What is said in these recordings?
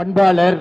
பண்பாளர்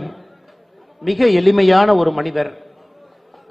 மிக எளிமையான ஒரு மனிதர்.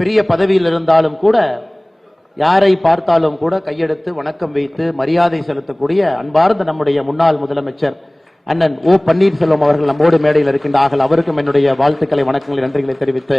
பெரிய பதவியில் இருந்தாலும் கூட யாரை பார்த்தாலும் கூட கையெடுத்து வணக்கம் வைத்து மரியாதை செலுத்தக்கூடிய அன்பார்ந்த நம்முடைய முன்னாள் முதலமைச்சர் அண்ணன் ஓ பன்னீர்செல்வம் அவர்கள் நம்மோடு மேடையில் இருக்கின்றார்கள் அவருக்கும் என்னுடைய வாழ்த்துக்களை வணக்கங்களை நன்றிகளை தெரிவித்து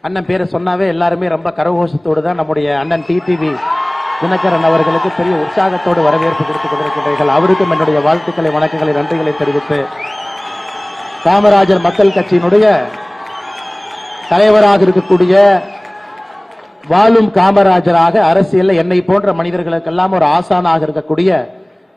அண்ணன் பேரை சொன்னாவே எல்லாருமே ரொம்ப கரகோஷத்தோடு தான் நம்முடைய அண்ணன் டிடிவி தினகரன் அவர்களுக்கு பெரிய உற்சாகத்தோடு வரவேற்பு கொடுத்துக் கொண்டிருக்கின்றீர்கள். அவருக்கும் என்னுடைய வாழ்த்துக்களை வணக்கங்களை நன்றிகளை தெரிவித்து காமராஜர் மக்கள் கட்சியினுடைய தலைவராக இருக்கக்கூடிய வாழும் காமராஜராக அரசியல் என்னை போன்ற மனிதர்களுக்கெல்லாம் ஒரு ஆசானாக இருக்கக்கூடிய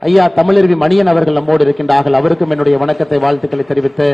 ஐயா தமிழருவி மணியன் அவர்கள் நம்மோடு இருக்கின்றார்கள். அவருக்கும் என்னுடைய வணக்கத்தை வாழ்த்துக்களை தெரிவித்து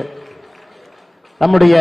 நம்முடைய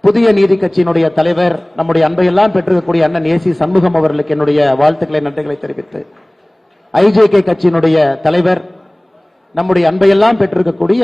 புதிய நீதி கட்சியினுடைய தலைவர் நம்முடைய அன்பையெல்லாம் பெற்றிருக்கக்கூடிய அண்ணன் ஏசி சண்முகம் அவர்களுக்கு என்னுடைய வாழ்த்துக்களை நன்றிகளை தெரிவித்து ஐஜேகே கட்சியினுடைய தலைவர் நம்முடைய அன்பையெல்லாம் பெற்றிருக்கக்கூடிய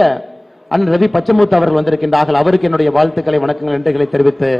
அண்ணன் ரவி பச்சமூத்து அவர்கள் வந்திருக்கின்றார்கள். அவருக்கு என்னுடைய வாழ்த்துக்களை வணக்கங்கள் நன்றிகளை தெரிவித்து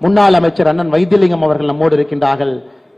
முன்னாள் அமைச்சர் அண்ணன் வைத்தியலிங்கம் அவர்கள் நம்மோடு இருக்கின்றார்கள்.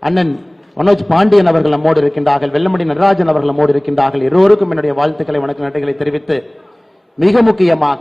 அண்ணன் மனோஜ் பாண்டியன் அவர்கள் நம்மோடு இருக்கின்றார்கள். வெள்ளமணி நடராஜன் அவர்கள் நம்மோடு இருக்கின்றார்கள். எல்லோருக்கும் என்னுடைய வாழ்த்துக்களை வணக்க நன்றிகளை தெரிவித்து மிக முக்கியமாக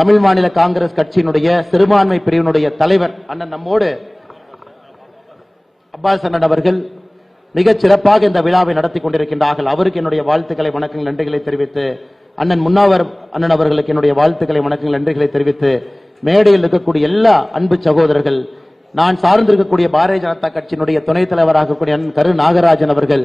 தமிழ் மாநில காங்கிரஸ் கட்சியினுடைய சிறுபான்மை பிரிவினுடைய தலைவர் அண்ணன் நம்மோடு அப்பாஸ் அண்ணன் அவர்கள் மிகச் சிறப்பாக இந்த விழாவை நடத்தி கொண்டிருக்கின்றார்கள். அவருக்கு என்னுடைய வாழ்த்துக்களை வணக்கங்கள் நன்றிகளை தெரிவித்து அண்ணன் முன்னாவர் அண்ணன் அவர்களுக்கு என்னுடைய வாழ்த்துக்களை வணக்கங்கள் நன்றிகளை தெரிவித்து மேடையில் இருக்கக்கூடிய எல்லா அன்பு சகோதரர்கள் நான் சார்ந்திருக்கக்கூடிய பாரதிய ஜனதா கட்சியினுடைய துணைத் தலைவராக கூடிய அண்ணன் கரு நாகராஜன் அவர்கள்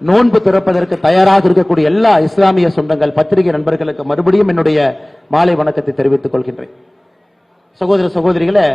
நோன்பு திறப்பதற்கு தயாராக இருக்கக்கூடிய எல்லா இஸ்லாமிய சொந்தங்கள் பத்திரிகை நண்பர்களுக்கு மறுபடியும் என்னுடைய மாலை வணக்கத்தை தெரிவித்துக் கொள்கின்றேன். சகோதர சகோதரிகளே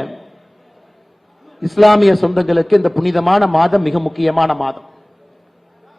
இஸ்லாமிய சொந்தங்களுக்கு இந்த புனிதமான மாதம் மிக முக்கியமான மாதம்.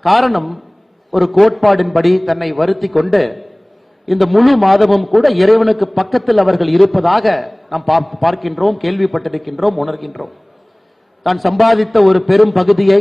காரணம் ஒரு கோட்பாடின்படி தன்னை வருத்தி கொண்டு இந்த முழு மாதமும் கூட இறைவனுக்கு பக்கத்தில் அவர்கள் இருப்பதாக நாம் பார்க்கின்றோம் கேள்விப்பட்டிருக்கின்றோம் உணர்கின்றோம். தான் சம்பாதித்த ஒரு பெரும் பகுதியை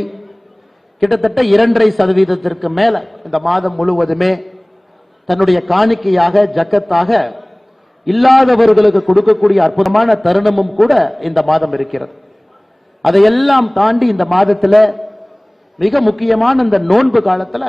கிட்டத்தட்ட இரண்டரை சதவீதத்திற்கு மேல இந்த மாதம் முழுவதுமே தன்னுடைய காணிக்கையாக ஜக்கத்தாக இல்லாதவர்களுக்கு கொடுக்கக்கூடிய அற்புதமான தருணமும் கூட இந்த மாதம் இருக்கிறது. அதையெல்லாம் தாண்டி இந்த மாதத்துல மிக முக்கியமான இந்த நோன்பு காலத்துல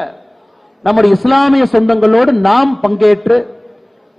நம்முடைய இஸ்லாமிய சொந்தங்களோடு நாம் பங்கேற்று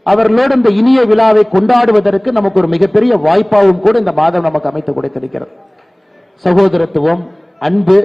அவர்களோடு இந்த இனிய விழாவை கொண்டாடுவதற்கு நமக்கு ஒரு மிகப்பெரிய வாய்ப்பாகவும் கூட இந்த மாதம் நமக்கு அமைத்து கொடுத்திருக்கிறது. சகோதரத்துவம் அன்பு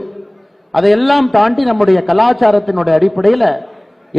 அதையெல்லாம் தாண்டி நம்முடைய கலாச்சாரத்தினுடைய அடிப்படையில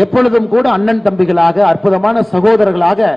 எப்பொழுதும் கூட அண்ணன் தம்பிகளாக அற்புதமான சகோதரர்களாக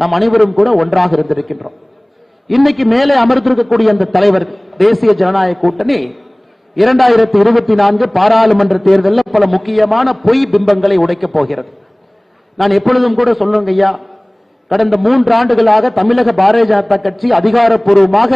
நாம் அனைவரும் கூட ஒன்றாக இருந்திருக்கின்றோம். இன்னைக்கு மேலே அமர்ந்திருக்கக்கூடிய அந்த தலைவர் தேசிய ஜனநாயக கூட்டணி இரண்டாயிரத்தி இருபத்தி நான்கு பாராளுமன்ற தேர்தலில் பல முக்கியமான பொய் பிம்பங்களை உடைக்கப் போகிறது. நான் எப்பொழுதும் கூட சொல்லுங்க ஐயா கடந்த மூன்று ஆண்டுகளாக தமிழக பாரதிய ஜனதா கட்சி அதிகாரப்பூர்வமாக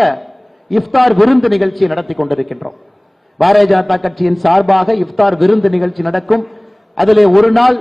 இஃப்தார் விருந்து நிகழ்ச்சியை நடத்தி கொண்டிருக்கின்றோம். பாரதிய ஜனதா கட்சியின் சார்பாக இஃப்தார் விருந்து நிகழ்ச்சி நடக்கும். அதிலே ஒரு நாள்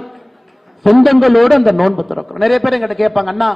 சொந்தங்களோடு அந்த நோன்பு திறக்கிறோம். நிறைய பேர் எங்கிட்ட கேட்பாங்க அண்ணா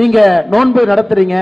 நீங்க நோன்பு நடத்துறீங்க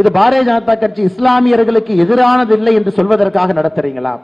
இது பாரதிய ஜனதா கட்சி இஸ்லாமியர்களுக்கு எதிரானது இல்லை என்று சொல்வதற்காக நடத்துறீங்களா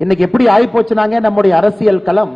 இன்னைக்கு எப்படி ஆயிப்போச்சுனாங்க? நம்முடைய அரசியல் களம்.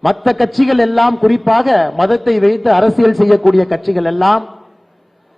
மற்ற கட்சிகள் எல்லாம் குறிப்பாக மதத்தை வைத்து அரசியல் செய்யக்கூடிய கட்சிகள் எல்லாம்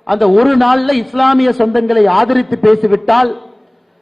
அந்த ஒரு நாள்ல இஸ்லாமிய சொந்தங்களை ஆதரித்து பேசிவிட்டால்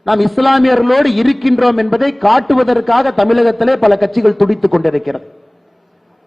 நாம் இஸ்லாமியர்களோடு இருக்கின்றோம் என்பதை காட்டுவதற்காக தமிழகத்திலே பல கட்சிகள் துடித்துக் கொண்டிருக்கிறது.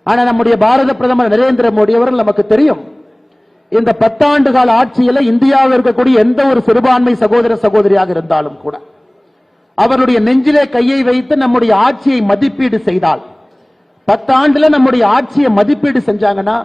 ஆனா நம்முடைய பாரத பிரதமர் நரேந்திர மோடி அவர்கள் நமக்கு தெரியும் இந்த பத்தாண்டு கால ஆட்சியில இந்தியாவில் இருக்கக்கூடிய எந்த ஒரு சிறுபான்மை சகோதர சகோதரியாக இருந்தாலும் கூட அவருடைய நெஞ்சிலே கையை வைத்து நம்முடைய ஆட்சியை மதிப்பீடு செய்தால் பத்தாண்டுல நம்முடைய ஆட்சியை மதிப்பீடு செஞ்சாங்கன்னா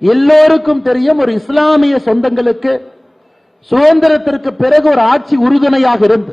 எல்லோருக்கும் தெரியும் ஒரு இஸ்லாமிய சொந்தங்களுக்கு சுதந்திரத்திற்கு பிறகு ஒரு ஆட்சி உறுதுணையாக இருந்து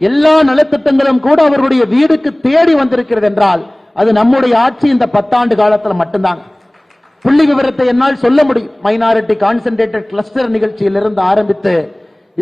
எல்லா நலத்திட்டங்களும் கூட அவர்களுடைய வீடுக்கு தேடி வந்திருக்கிறது என்றால் அது நம்முடைய ஆட்சி இந்த பத்தாண்டு காலத்துல மட்டும்தான் புள்ளி விவரத்தை என்னால் சொல்ல முடியும். மைனாரிட்டி கான்சென்ட்ரேட்டட் கிளஸ்டர் நிகழ்ச்சியிலிருந்து ஆரம்பித்து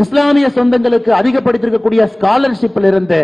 இஸ்லாமிய சொந்தங்களுக்கு அதிகப்படுத்திருக்கக்கூடிய ஸ்காலர்ஷிப்பில் இருந்து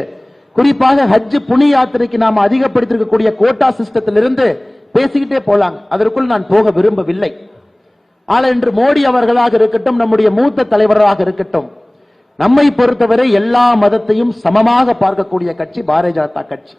குறிப்பாக ஹஜ் புனி யாத்திரைக்கு நாம் அதிகப்படுத்திருக்கக்கூடிய கோட்டா சிஸ்டத்திலிருந்து பேசிக்கிட்டே போலாங்க. அதற்குள் நான் போக விரும்பவில்லை. ஆனால் இன்று மோடி அவர்களாக இருக்கட்டும் நம்முடைய மூத்த தலைவராக இருக்கட்டும் நம்மை பொறுத்தவரை எல்லா மதத்தையும் சமமாக பார்க்கக்கூடிய கட்சி பாரதிய ஜனதா கட்சி.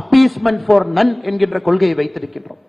அப்பீஸ்மெண்ட் ஃபார் நன் என்கின்ற கொள்கையை வைத்திருக்கின்றோம்.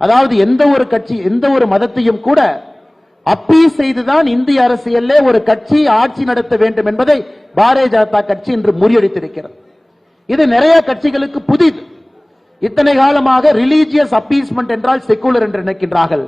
அதாவது எந்த ஒரு கட்சி எந்த ஒரு மதத்தையும் கூட அப்பீஸ் செய்துதான் இந்திய அரசியல்ல ஒரு கட்சி ஆட்சி நடத்த வேண்டும் என்பதை பாரதிய ஜனதா கட்சி இன்று முறியடித்திருக்கிறது. இது நிறைய கட்சிகளுக்கு புதிது. இத்தனை காலமாக ரிலீஜியஸ் அப்பீஸ்மெண்ட் என்றால் செக்குலர் என்று நினைக்கின்றார்கள்.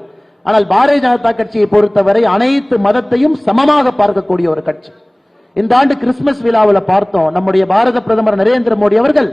ஆனால் பாரதிய ஜனதா கட்சியை பொறுத்தவரை அனைத்து மதத்தையும் சமமாக பார்க்கக்கூடிய ஒரு கட்சி. இந்த ஆண்டு கிறிஸ்துமஸ் விழாவில் பார்த்தோம் நம்முடைய பாரத பிரதமர் நரேந்திர மோடி அவர்கள்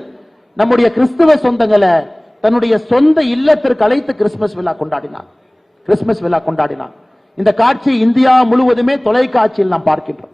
நம்முடைய கிறிஸ்துவ சொந்தங்களை தன்னுடைய சொந்த இல்லத்திற்கு அழைத்து கிறிஸ்துமஸ் விழா கொண்டாடினான். கிறிஸ்துமஸ் விழா கொண்டாடினான். இந்த காட்சி இந்தியா முழுவதுமே தொலைக்காட்சியில் நாம் பார்க்கின்றோம்.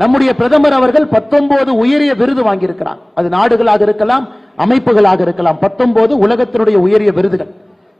நம்முடைய பிரதமர் அவர்கள் 19 உயரிய விருது வாங்கியிருக்கிறார். அது நாடுகளாக இருக்கலாம் அமைப்புகளாக இருக்கலாம். 19 உலகத்தினுடைய உயரிய விருதுகள்.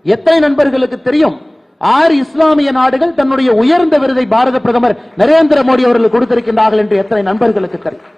எத்தனை நண்பர்களுக்கு தெரியும்? ஆறு இஸ்லாமிய நாடுகள் தன்னுடைய உயர்ந்த விருதை பாரத பிரதமர் நரேந்திர மோடி அவர்கள் கொடுத்திருக்கின்றார்கள் என்று எத்தனை நண்பர்களுக்கு தெரியும்?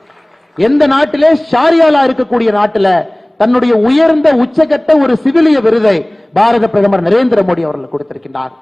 எந்த நாட்டிலே ஷாரியாலா இருக்கக்கூடிய நாட்டில் தன்னுடைய உயர்ந்த உச்சகட்ட ஒரு சிவிலிய விருதை பாரத பிரதமர் நரேந்திர மோடி அவர்கள் கொடுத்திருக்கின்றார்.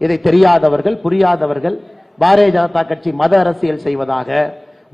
இதை தெரியாதவர்கள் புரியாதவர்கள் பாரதிய ஜனதா கட்சி மத அரசியல் செய்வதாக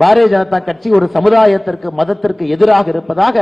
பாரதிய ஜனதா கட்சி ஒரு சமுதாயத்திற்கு மதத்திற்கு எதிராக இருப்பதாக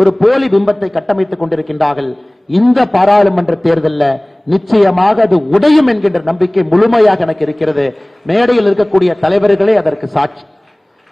ஒரு போலி பிம்பத்தை கட்டமைத்துக் கொண்டிருக்கின்றார்கள். இந்த பாராளுமன்ற தேர்தல்ல நிச்சயமாக அது உடையும் என்கின்ற நம்பிக்கை முழுமையாக எனக்கு இருக்கிறது. மேடையில் இருக்கக்கூடிய தலைவர்களே அதற்கு சாட்சி.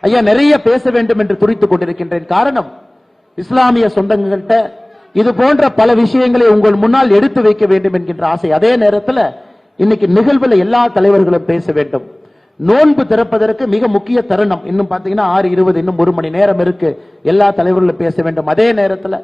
ஐயா நிறைய பேச வேண்டும் என்று துரித்துக் கொண்டிருக்கின்றேன். காரணம் இஸ்லாமிய சொந்தங்கள்கிட்ட இது போன்ற பல விஷயங்களை உங்கள் முன்னால் எடுத்து வைக்க வேண்டும் என்கின்ற ஆசை. அதே நேரத்தில் இன்னைக்கு நிகழ்வுல எல்லா தலைவர்களும் பேச வேண்டும். நோன்பு திறப்பதற்கு மிக முக்கிய தருணம். இன்னும் பாத்தீங்கன்னா ஆறு இருபது இன்னும் ஒரு மணி நேரம் இருக்கு. எல்லா தலைவர்களும் பேச வேண்டும். அதே நேரத்தில்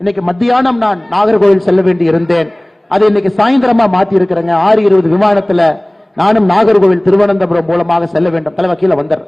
இன்னைக்கு மத்தியானம் நான் நாகர்கோவில் செல்ல வேண்டி இருந்தேன். அதை இன்னைக்கு சாயந்தரமா மாத்தி இருக்கிறேங்க ஆறு இருபது விமானத்துல நானும் நாகர்கோவில் திருவனந்தபுரம் மூலமாக செல்ல வேண்டும். தலைவர் கீழே வந்தார்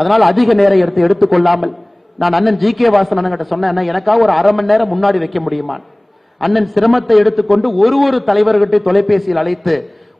அதனால் அதிக நேரம் எடுத்து எடுத்துக்கொள்ளாமல் நான் அண்ணன் ஜி கே வாசன் அண்ணன்கிட்ட சொன்னேன் எனக்காக ஒரு அரை மணி நேரம் முன்னாடி வைக்க முடியுமா அண்ணன் சிரமத்தை எடுத்துக்கொண்டு ஒரு ஒரு தலைவர்கிட்ட தொலைபேசியில் அழைத்து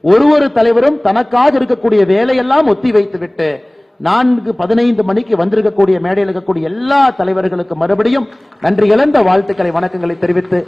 ஒரு ஒரு தலைவரும் தனக்காக இருக்கக்கூடிய வேலையெல்லாம் ஒத்தி வைத்து விட்டு நான்கு பதினைந்து மணிக்கு வந்திருக்கக்கூடிய மேடையில் இருக்கக்கூடிய எல்லா தலைவர்களுக்கு மறுபடியும் நன்றி இழந்த வாழ்த்துக்களை வணக்கங்களை தெரிவித்து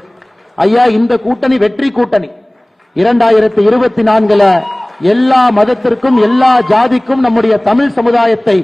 ஐயா இந்த கூட்டணி வெற்றி கூட்டணி. இரண்டாயிரத்தி இருபத்தி நான்குல எல்லா மதத்திற்கும் எல்லா ஜாதிக்கும் நம்முடைய தமிழ் சமுதாயத்தை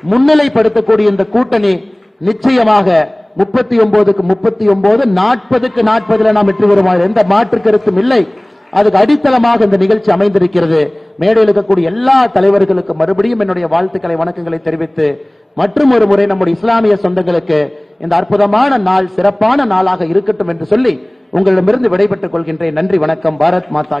முன்னிலைப்படுத்தக்கூடிய இந்த கூட்டணி நிச்சயமாக முப்பத்தி ஒன்பதுக்கு முப்பத்தி ஒன்பது நாற்பதுக்கு நாற்பதுல நாம் வெற்றி பெறுவோம். எந்த மாற்று கருத்தும் இல்லை. அதுக்கு அடித்தளமாக இந்த நிகழ்ச்சி அமைந்திருக்கிறது. மேடையில் இருக்கக்கூடிய எல்லா தலைவர்களுக்கு மறுபடியும் என்னுடைய வாழ்த்துக்களை வணக்கங்களை தெரிவித்து மற்றும் ஒரு முறை நம்முடைய இஸ்லாமிய சொந்தங்களுக்கு இந்த அற்புதமான நாள் சிறப்பான நாளாக இருக்கட்டும் என்று சொல்லி உங்களிடமிருந்து விடைபெற்றுக் கொள்கின்றேன். நன்றி வணக்கம். பாரத் மாதா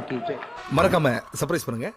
கி மறக்காம சர்ப்ரைஸ் பண்ணுங்க.